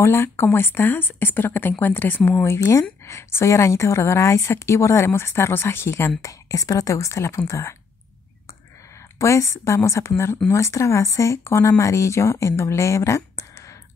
Hola, ¿cómo estás? Espero que te encuentres muy bien. Soy Arañita Bordadora Isaac y bordaremos esta rosa gigante. Espero te guste la puntada. Pues vamos a poner nuestra base con amarillo en doble hebra.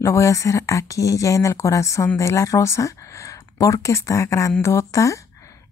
Lo voy a hacer aquí ya en el corazón de la rosa porque está grandota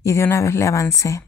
y de una vez le avancé.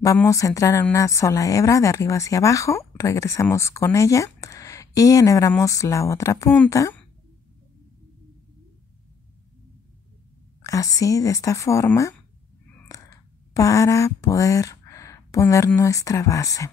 Vamos a entrar en una sola hebra de arriba hacia abajo, regresamos con ella y enhebramos la otra punta así de esta forma para poder poner nuestra base.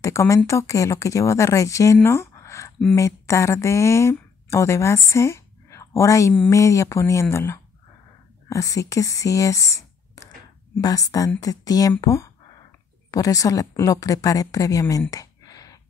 Te comento que lo que llevo de relleno me tardé o de base hora y media poniéndolo. Así que sí es bastante tiempo por eso lo preparé previamente.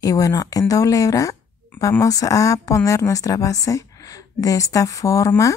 Y bueno en doble hebra vamos a poner nuestra base de esta forma.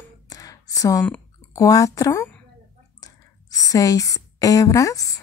Son cuatro, seis hebras.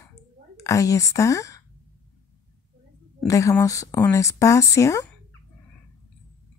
Ahí está. Dejamos un espacio.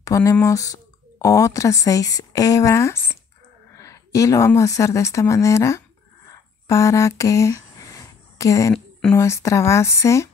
Ponemos otras seis hebras. Y lo vamos a hacer de esta manera para que quede nuestra base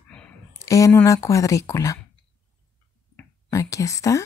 en una cuadrícula. Aquí está.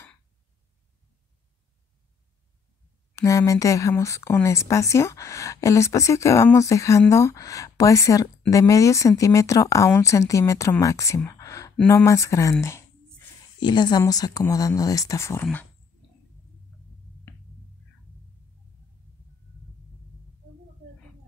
Nuevamente dejamos un espacio. El espacio que vamos dejando puede ser de medio centímetro a un centímetro máximo, no más grande. Y las vamos acomodando de esta forma.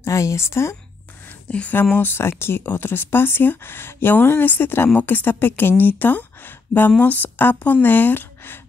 Ahí está. Dejamos aquí otro espacio. Y aún en este tramo que está pequeñito, vamos a poner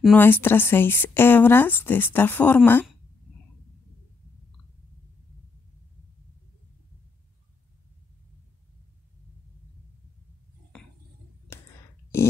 nuestras seis hebras de esta forma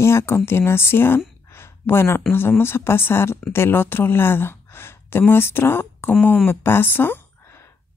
a continuación. Bueno nos vamos a pasar del otro lado. Te muestro cómo me paso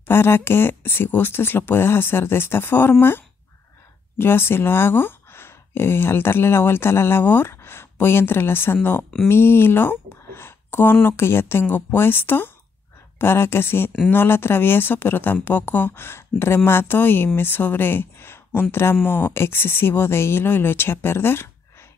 para que si gustes lo puedas hacer de esta forma. Yo así lo hago. Eh, al darle la vuelta a la labor voy entrelazando mi hilo con lo que ya tengo puesto para que así no la atravieso pero tampoco remato y me sobre un tramo excesivo de hilo y lo eche a perder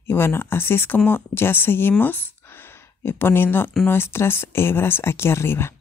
y bueno, así es como ya seguimos eh, poniendo nuestras hebras aquí arriba.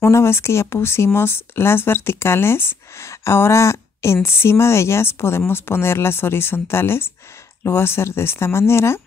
Una vez que ya pusimos las verticales, ahora encima de ellas podemos poner las horizontales. Lo voy a hacer de esta manera.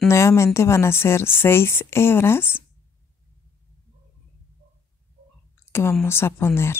Nuevamente van a ser seis hebras que vamos a poner.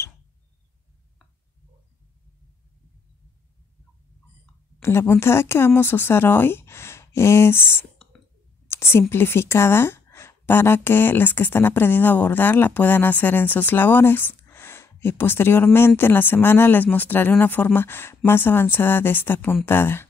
La puntada que vamos a usar hoy es simplificada para que las que están aprendiendo a bordar la puedan hacer en sus labores. Y posteriormente en la semana les mostraré una forma más avanzada de esta puntada.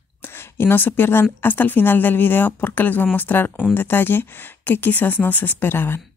Y no se pierdan hasta el final del video porque les voy a mostrar un detalle que quizás no se esperaban.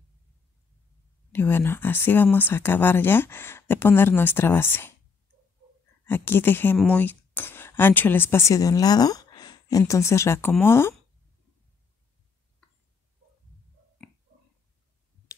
Y bueno, así vamos a acabar ya de poner nuestra base. Aquí dejé muy ancho el espacio de un lado, entonces reacomodo.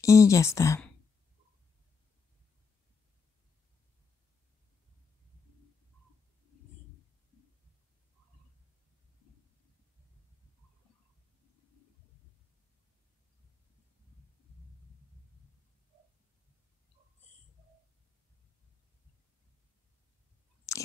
Y ya está.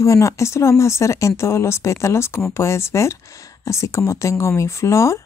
Bueno, esto lo vamos a hacer en todos los pétalos, como puedes ver, así como tengo mi flor.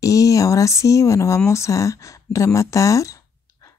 Y ahora sí, bueno, vamos a rematar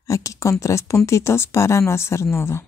aquí con tres puntitos para no hacer nudo.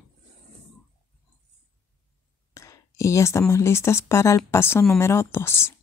Y ya estamos listas para el paso número 2.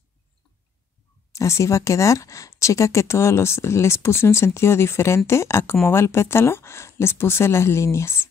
Así va a quedar. Checa que todos los les puse un sentido diferente a cómo va el pétalo, les puse las líneas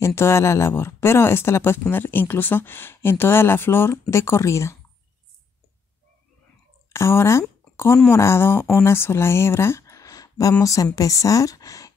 en toda la labor, pero esta la puedes poner incluso en toda la flor de corrido. Ahora con morado una sola hebra vamos a empezar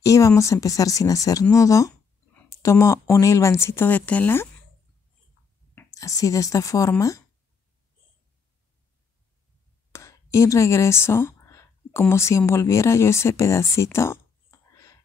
y vamos a empezar sin hacer nudo. Tomo un hilvancito de tela así de esta forma y regreso como si envolviera yo ese pedacito.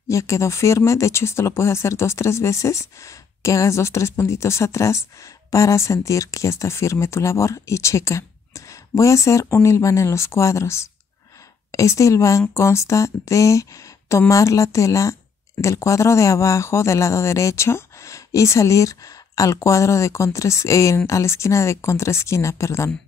Ya quedó firme. De hecho, esto lo puedes hacer dos, tres veces. Que hagas dos, tres puntitos atrás para sentir que ya está firme tu labor. Y checa. Voy a hacer un hilván en los cuadros. Este hilván consta de tomar la tela del cuadro de abajo del lado derecho y salir al cuadro de contra, a la esquina de contraesquina, perdón.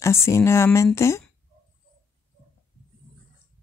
Así nuevamente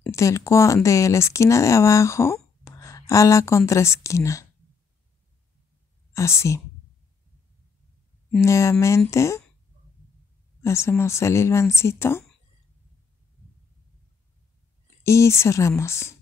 del, de la esquina de abajo a la contraesquina. Así. Nuevamente hacemos el hilvancito y cerramos.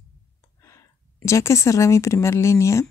Ya que cerré mi primer línea,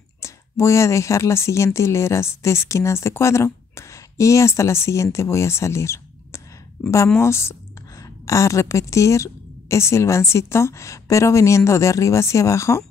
voy a dejar las siguientes hileras de esquinas de cuadro y hasta la siguiente voy a salir. Vamos a repetir ese hilvancito, pero viniendo de arriba hacia abajo,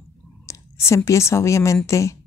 se empieza obviamente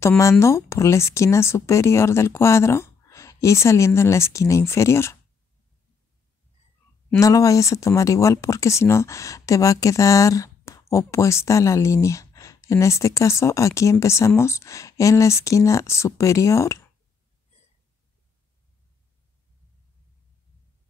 tomando por la esquina superior del cuadro y saliendo en la esquina inferior. No lo vayas a tomar igual porque si no te va a quedar opuesta a la línea. En este caso, aquí empezamos en la esquina superior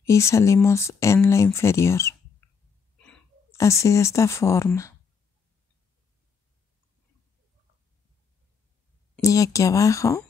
y salimos en la inferior. Así de esta forma. Y aquí abajo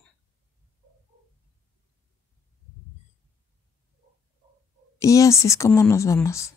y así es como nos vamos.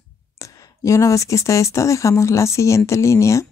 Y una vez que está esto, dejamos la siguiente línea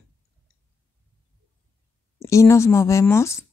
y nos movemos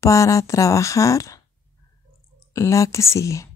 para trabajar la que sigue.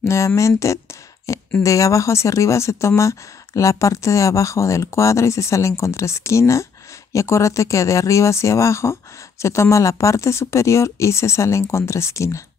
Nuevamente, eh, de abajo hacia arriba se toma la parte de abajo del cuadro y se sale en contraesquina. Y acuérdate que de arriba hacia abajo se toma la parte superior y se sale en contraesquina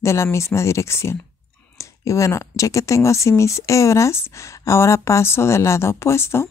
de la misma dirección. Y bueno, ya que tengo así mis hebras, ahora paso del lado opuesto.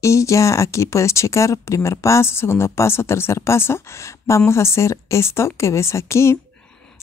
Y ya aquí puedes checar primer paso, segundo paso, tercer paso. Vamos a hacer esto que ves aquí.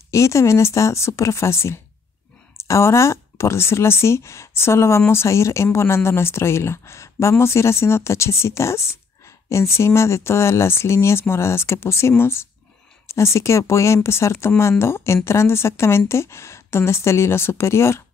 Y también está súper fácil. Ahora, por decirlo así, solo vamos a ir embonando nuestro hilo. Vamos a ir haciendo tachecitas encima de todas las líneas moradas que pusimos. Así que voy a empezar tomando, entrando exactamente donde está el hilo superior.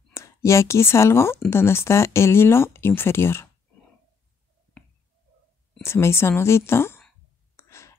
Y aquí salgo donde está el hilo inferior. Se me hizo nudito.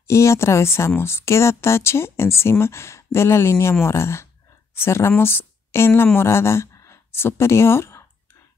Y atravesamos. Queda tache encima de la línea morada. Cerramos en la morada superior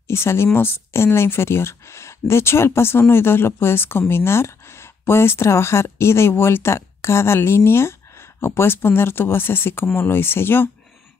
y salimos en la inferior. De hecho, el paso 1 y 2 lo puedes combinar. Puedes trabajar ida y vuelta cada línea o puedes poner tu base así como lo hice yo,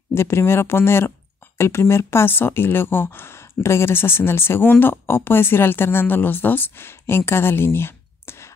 de primero poner el primer paso y luego regresas en el segundo o puedes ir alternando los dos en cada línea.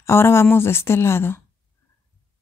Ahora vamos de este lado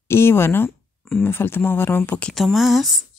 y bueno, me falta moverme un poquito más.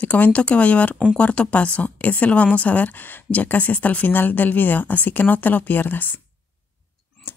Te comento que va a llevar un cuarto paso, ese lo vamos a ver ya casi hasta el final del video, así que no te lo pierdas.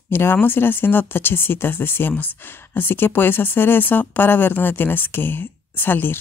Mira, vamos a ir haciendo tachecitas, decíamos. Así que puedes hacer eso para ver dónde tienes que salir.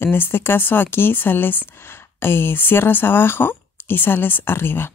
En este caso aquí sales, eh, cierras abajo y sales arriba.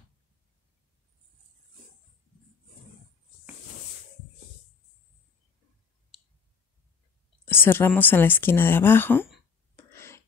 Cerramos en la esquina de abajo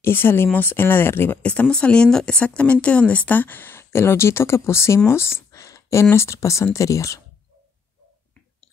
y salimos en la de arriba. Estamos saliendo exactamente donde está el hoyito que pusimos en nuestro paso anterior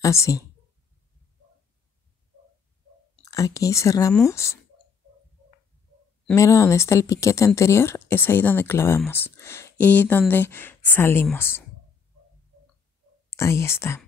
así. Aquí cerramos. Mero donde está el piquete anterior es ahí donde clavamos y donde salimos. Ahí está.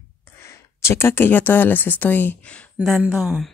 Checa que yo a todas les estoy dando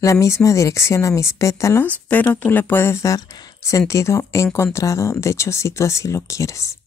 la misma dirección a mis pétalos, pero tú le puedes dar sentido encontrado, de hecho si tú así lo quieres.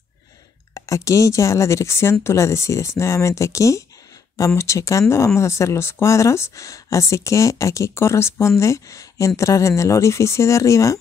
Aquí ya la dirección tú la decides. Nuevamente aquí Vamos checando, vamos a hacer los cuadros. Así que aquí corresponde entrar en el orificio de arriba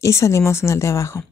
y salimos en el de abajo.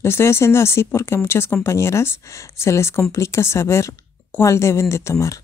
Lo estoy haciendo así porque a muchas compañeras se les complica saber cuál deben de tomar.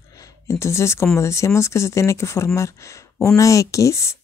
Entonces, como decíamos que se tiene que formar una X,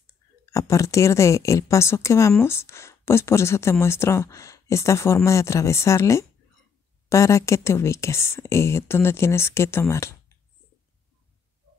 a partir del el paso que vamos, pues por eso te muestro esta forma de atravesarle para que te ubiques eh, donde tienes que tomar.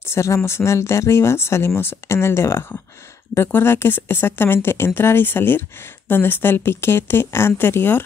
Cerramos en el de arriba, salimos en el de abajo. Recuerda que es exactamente entrar y salir donde está el piquete anterior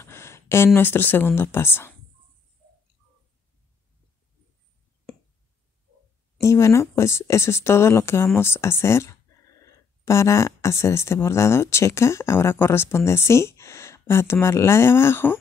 en nuestro segundo paso. Y bueno, pues eso es todo lo que vamos a hacer para hacer este bordado. Checa, ahora corresponde así. Vas a tomar la de abajo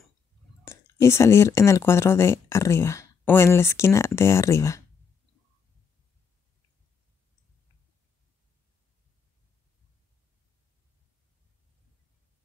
y salir en el cuadro de arriba o en la esquina de arriba.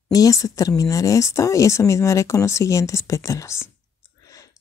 Y hasta terminar esto y eso mismo haré con los siguientes pétalos.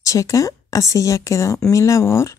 Checa, así ya quedó mi labor.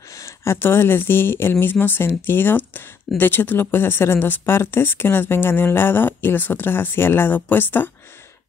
A todos les di el mismo sentido. De hecho, tú lo puedes hacer en dos partes, que unas vengan de un lado y las otras hacia el lado opuesto,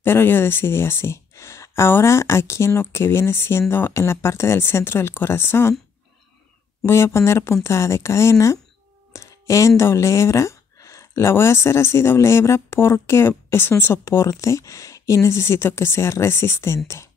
pero yo decidí así. Ahora aquí en lo que viene siendo en la parte del centro del corazón, voy a poner puntada de cadena en doble hebra. La voy a hacer así doble hebra porque es un soporte y necesito que sea resistente.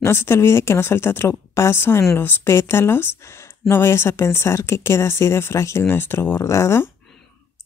No se te olvide que nos falta otro paso en los pétalos. No vayas a pensar que queda así de frágil nuestro bordado.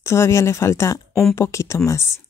Todavía le falta un poquito más.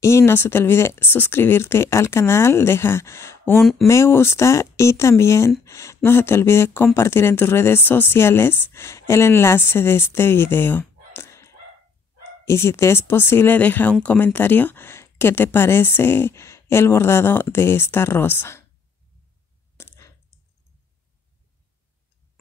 Y no se te olvide suscribirte al canal, deja un me gusta y también no se te olvide compartir en tus redes sociales el enlace de este video. Y si te es posible, deja un comentario qué te parece el bordado de esta rosa.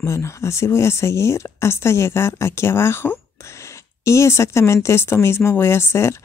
Bueno, así voy a seguir hasta llegar aquí abajo. Y exactamente esto mismo voy a hacer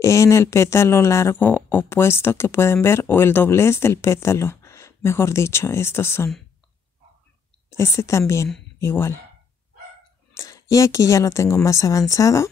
en el pétalo largo opuesto que pueden ver o el doblez del pétalo. Mejor dicho, estos son. Este también, igual. Y aquí ya lo tengo más avanzado.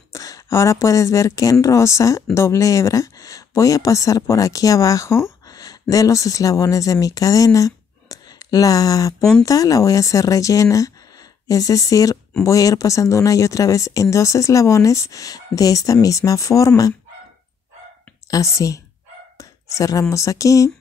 Ahora puedes ver que en rosa, doble hebra, voy a pasar por aquí abajo de los eslabones de mi cadena. La punta la voy a hacer rellena, es decir, voy a ir pasando una y otra vez en dos eslabones de esta misma forma. Así. Cerramos aquí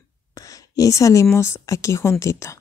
y salimos aquí juntito.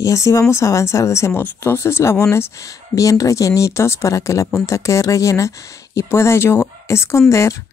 Y así vamos a avanzar, decimos dos eslabones bien rellenitos para que la punta quede rellena y pueda yo esconder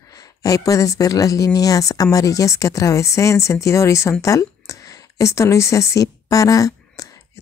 Ahí puedes ver las líneas amarillas que atravesé en sentido horizontal. Esto lo hice así para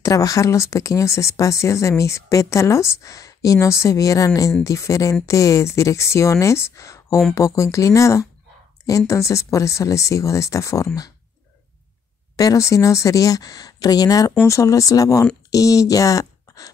trabajar los pequeños espacios de mis pétalos y no se vieran en diferentes direcciones o un poco inclinado. Entonces por eso les sigo de esta forma. Pero si no sería rellenar un solo eslabón y ya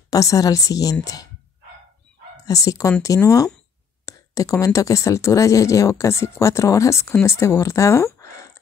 pasar al siguiente. Así continúo. Te comento que a esta altura ya llevo casi cuatro horas con este bordado.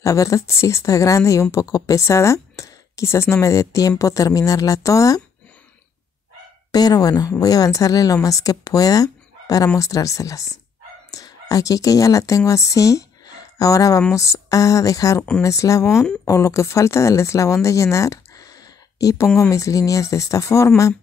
La verdad sí está grande y un poco pesada. Quizás no me dé tiempo terminarla toda. Pero bueno, voy a avanzarle lo más que pueda para mostrárselas. Aquí que ya la tengo así, ahora vamos a dejar un eslabón o lo que falta del eslabón de llenar y pongo mis líneas de esta forma.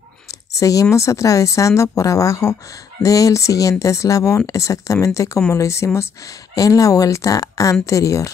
Seguimos atravesando por abajo del siguiente eslabón exactamente como lo hicimos en la vuelta anterior.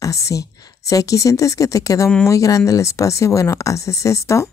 Así. Si aquí sientes que te quedó muy grande el espacio, bueno, haces esto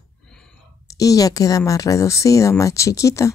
y ya queda más reducido, más chiquito.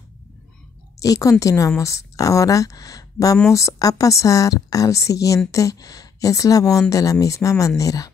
Y continuamos. Ahora vamos a pasar al siguiente eslabón de la misma manera.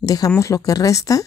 Dejamos lo que resta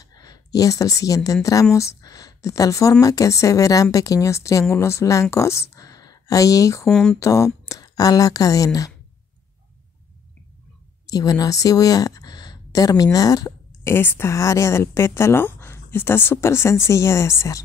y hasta el siguiente entramos de tal forma que se verán pequeños triángulos blancos ahí junto a la cadena. Y bueno, así voy a terminar esta área del pétalo. Está súper sencilla de hacer.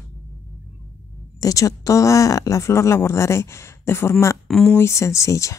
De hecho, toda la flor la bordaré de forma muy sencilla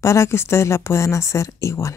para que ustedes la puedan hacer igual.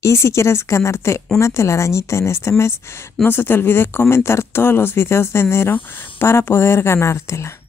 Y si quieres ganarte una telarañita en este mes, no se te olvide comentar todos los videos de enero para poder ganártela.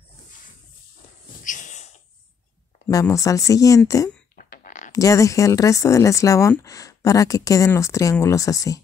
Vamos al siguiente. Ya dejé el resto del eslabón para que queden los triángulos así.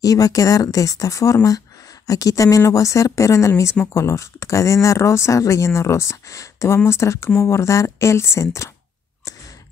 Y va a quedar de esta forma. Aquí también lo voy a hacer, pero en el mismo color. Cadena rosa, relleno rosa. Te voy a mostrar cómo bordar el centro.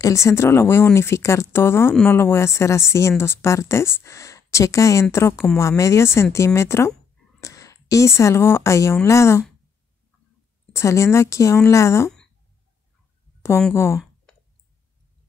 El centro lo voy a unificar todo, no lo voy a hacer así en dos partes. Checa, entro como a medio centímetro y salgo ahí a un lado. Saliendo aquí a un lado, pongo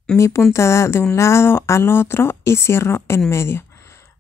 mi puntada de un lado al otro y cierro en medio.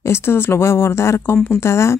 Esto lo voy a bordar con puntada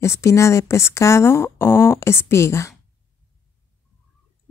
espina de pescado o espiga.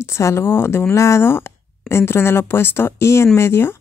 Salgo de un lado, entro en el opuesto y en medio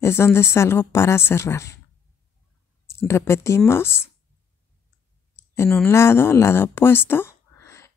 es donde salgo para cerrar. Repetimos en un lado, lado opuesto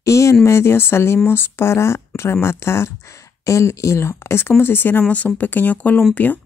y en medio salimos para rematar el hilo. Es como si hiciéramos un pequeño columpio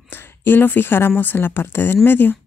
y lo fijáramos en la parte del medio.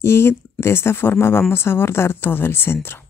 Y de esta forma vamos a bordar todo el centro.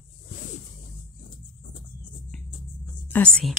Así.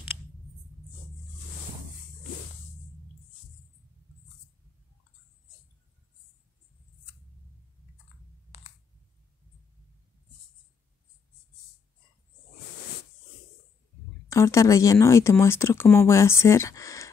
Ahorita relleno y te muestro cómo voy a hacer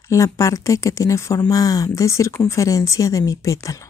la parte que tiene forma de circunferencia de mi pétalo.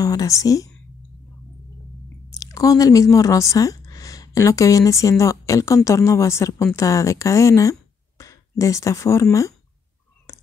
Ahora sí con el mismo rosa en lo que viene siendo el contorno va a ser puntada de cadena. De esta forma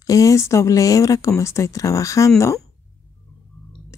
es doble hebra como estoy trabajando.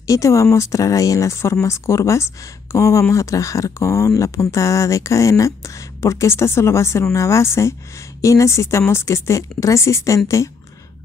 Y te voy a mostrar ahí en las formas curvas cómo vamos a trabajar con la puntada de cadena porque esta solo va a ser una base y necesitamos que esté resistente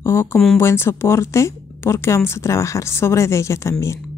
o como un buen soporte porque vamos a trabajar sobre de ella también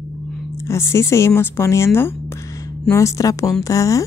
así seguimos poniendo nuestra puntada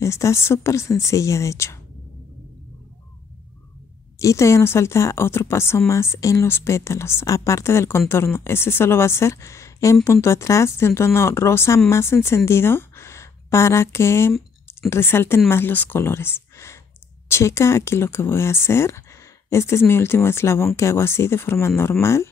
Está súper sencilla, de hecho. Y todavía nos falta otro paso más en los pétalos, aparte del contorno. Ese solo va a ser en punto atrás de un tono rosa más encendido para que resalten más los colores checa aquí lo que voy a hacer. Este es mi último eslabón que hago así de forma normal.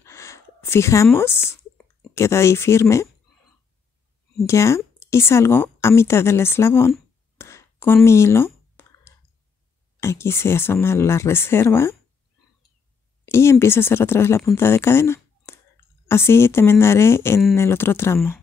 Fijamos, queda ahí firme. Ya, y salgo a mitad del eslabón con mi hilo. Aquí se asoma la reserva y empiezo a hacer otra vez la punta de cadena. Así también haré en el otro tramo.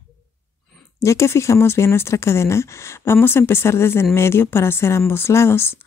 Ya que fijamos bien nuestra cadena, vamos a empezar desde el medio para hacer ambos lados.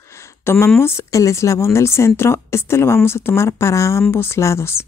Tomamos el eslabón del centro, este lo vamos a tomar para ambos lados.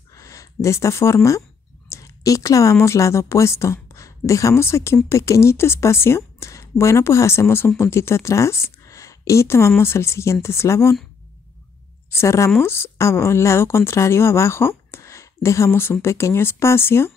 De esta forma y clavamos lado opuesto. Dejamos aquí un pequeñito espacio. Bueno, pues hacemos un puntito atrás y tomamos el siguiente eslabón. Cerramos al lado contrario abajo, dejamos un pequeño espacio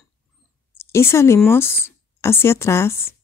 y salimos hacia atrás.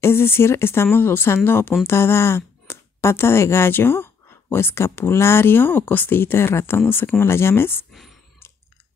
Es decir, estamos usando puntada pata de gallo o escapulario o costillita de ratón, no sé cómo la llames,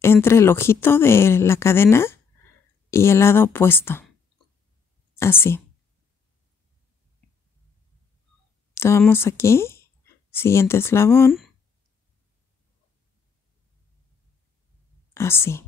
entre el ojito de la cadena y el lado opuesto. Así. Tomamos aquí, siguiente eslabón. Así.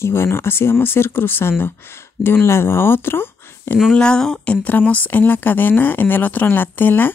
Y bueno, así vamos a ir cruzando de un lado a otro. En un lado entramos en la cadena, en el otro en la tela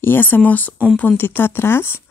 y hacemos un puntito atrás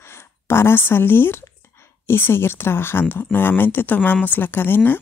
para salir y seguir trabajando. Nuevamente tomamos la cadena.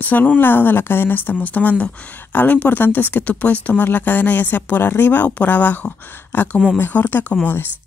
Solo un lado de la cadena estamos tomando. Algo importante es que tú puedes tomar la cadena ya sea por arriba o por abajo, a como mejor te acomodes.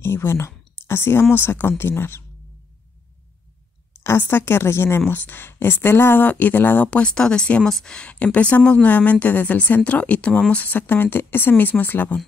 Y bueno, así vamos a continuar hasta que rellenemos este lado y del lado opuesto decíamos empezamos nuevamente desde el centro y tomamos exactamente ese mismo eslabón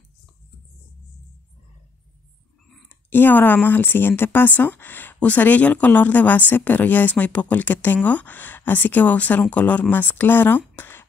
Y ahora vamos al siguiente paso. Usaría yo el color de base, pero ya es muy poco el que tengo, así que voy a usar un color más claro,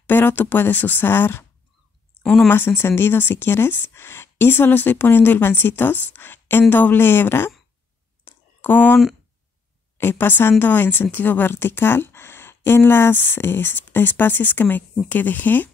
pero tú puedes usar uno más encendido si quieres. Y solo estoy poniendo hilvancitos en doble hebra con eh, pasando en sentido vertical en los eh, espacios que me que dejé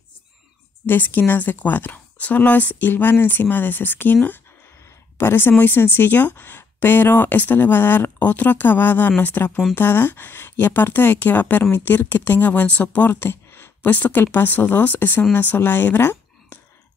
de esquinas de cuadro. Solo es hilvan encima de esa esquina Parece muy sencillo, pero esto le va a dar otro acabado a nuestra puntada y aparte de que va a permitir que tenga buen soporte, puesto que el paso 2 es una sola hebra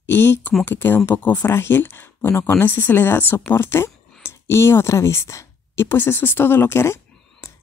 y como que queda un poco frágil, bueno, con ese se le da soporte y otra vista. Y pues eso es todo lo que haré.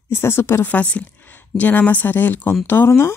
Está súper fácil. Ya nada más haré el contorno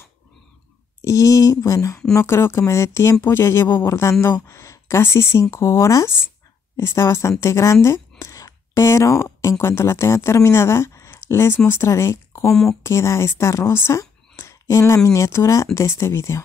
y bueno, no creo que me dé tiempo, ya llevo bordando casi 5 horas está bastante grande, pero en cuanto la tenga terminada, les mostraré cómo queda esta rosa en la miniatura de este video.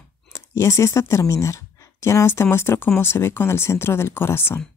Y así hasta terminar. Ya nada más te muestro cómo se ve con el centro del corazón.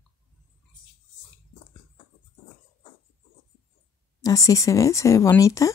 Así se ve, se ve bonita.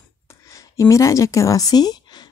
Y mira, ya quedó así.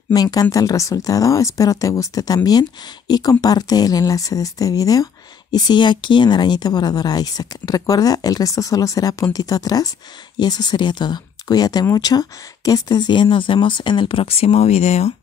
Me encanta el resultado, espero te guste también y comparte el enlace de este video y sigue aquí en Arañita Boradora Isaac. Recuerda, el resto solo será puntito atrás y eso sería todo. Cuídate mucho, que estés bien, nos vemos en el próximo video.